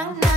Don't know.